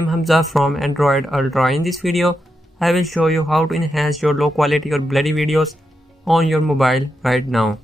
I'm Hamza from Android Ultra. In this video, I will show you how to enhance your low quality or blurry videos on your mobile right now.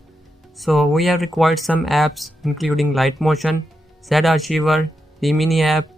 So we have required some apps including Alight Motion, Z-Archiver, Remini app,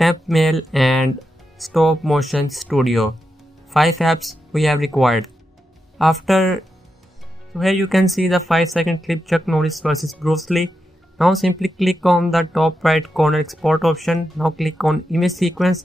Tempmail and Stop Motion Studio. 5 apps we have required. After so here you can see the 5 second clip Chuck Norris versus Bruce Lee now simply click on the top right corner export option. Now click on image sequence.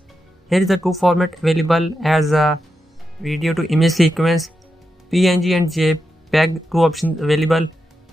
Here is the two format available as a video to image sequence, PNG and JPEG two options available.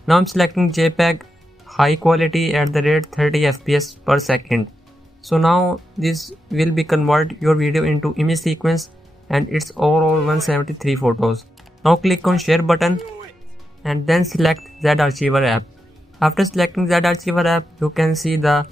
Now I'm selecting JPEG high quality at the rate 30 fps per second. So now this will be convert your video into image sequence and it's overall 173 photos. Now click on share button and then select Z Archiver app. After selecting Z Archiver app, you can see the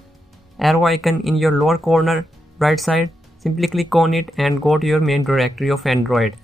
arrow icon in your lower corner right side. Simply click on it and go to your main directory of Android.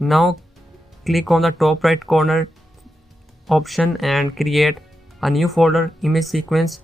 Now click on the top right corner option and create a new folder image sequence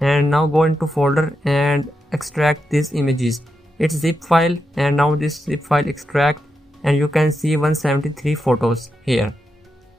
and now go into folder and extract these images it's zip file and now this zip file extract and you can see 173 photos here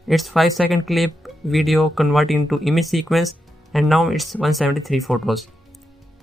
it's 5 second clip video convert into image sequence and now it's 173 photos.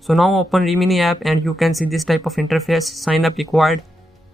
So now open Remini app and you can see this type of interface sign up required.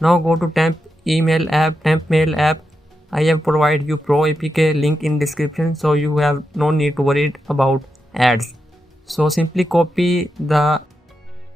Now go to temp email app temp mail app. I have provided you pro APK link in description so you have no need to worry about ads. So simply copy the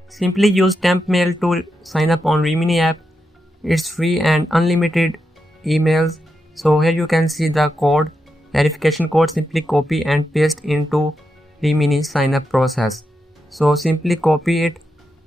simply use temp mail to sign up on Remini app. It's free and unlimited emails. So here you can see the code verification code simply copy and paste into Remini sign up process. So simply copy it.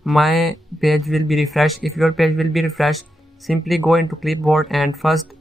My page will be refreshed. If your page will be refreshed, simply go into clipboard and first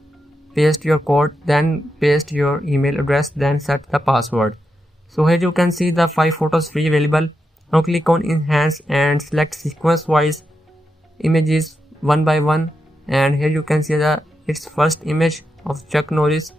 paste your code, then paste your email address, then set the password. So here you can see the 5 photos free available. Now click on enhance and select sequence wise images one by one and here you can see the its first image of Chuck Norris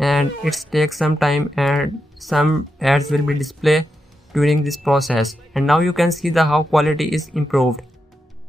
and it takes some time and some ads will be displayed during this process. And now you can see the how quality is improved.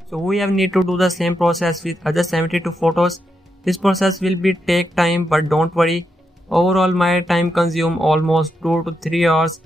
So we have need to do the same process with other 72 photos. This process will be take time but don't worry. Overall my time consume almost 2 to 3 hours.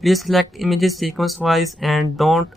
Please select images sequence wise and don't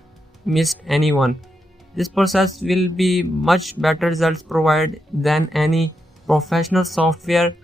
miss anyone. This process will be much better results provided than any professional software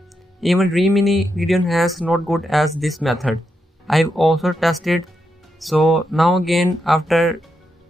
even Remini video has not good as this method. I've also tested so now again after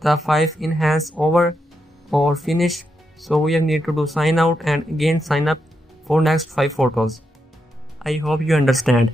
the 5 enhance over or finish so we need to do sign out and again sign up for next 5 photos. I hope you understand.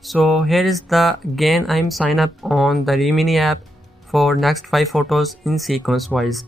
So here is the again I'm sign up on the Remini app for next 5 photos in sequence wise.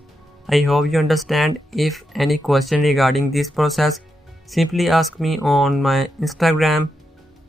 I hope you understand if any question regarding this process Simply ask me on my Instagram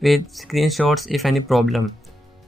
with screenshots if any problem.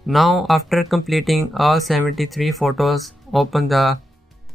Now after completing all 73 photos, open the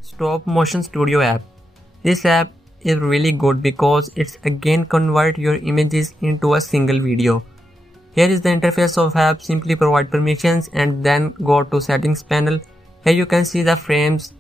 Stop Motion Studio app. This app is really good because it's again convert your images into a single video. Here is the interface of app, simply provide permissions and then go to settings panel. Here you can see the frames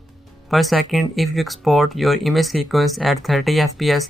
per second if you export your image sequence at 30 fps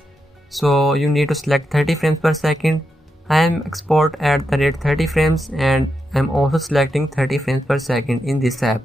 so you need to select 30 frames per second I am export at the rate 30 frames and I'm also selecting 30 frames per second in this app.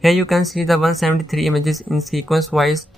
Here you can see the 173 images in sequence wise.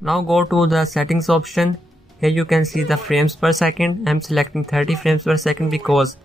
Now go to the settings option. Here you can see the frames per second. I'm selecting 30 frames per second because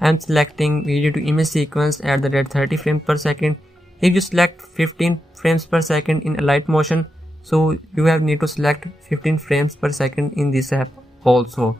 I'm selecting video to image sequence at the rate 30 frames per second. If you select 15 frames per second in Alight Motion, so you have need to select 15 frames per second in this app also.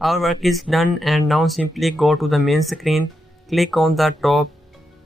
Our work is done and now simply go to the main screen click on the top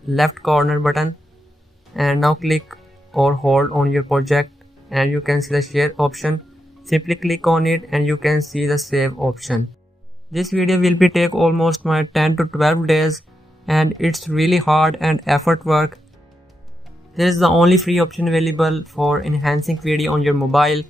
left corner button and now click or hold on your project and you can see the share option. Simply click on it and you can see the save option. This video will be take almost my 10 to 12 days and it's really hard and effort work this is the only free option available for enhancing video on your mobile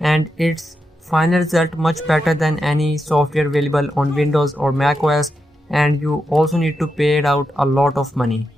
and its final result much better than any software available on Windows or Mac OS and you also need to pay out a lot of money.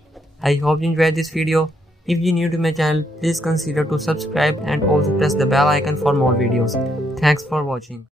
I hope you enjoyed this video. If you are new to my channel, please consider to subscribe and also press the bell icon for more videos. Thanks for watching.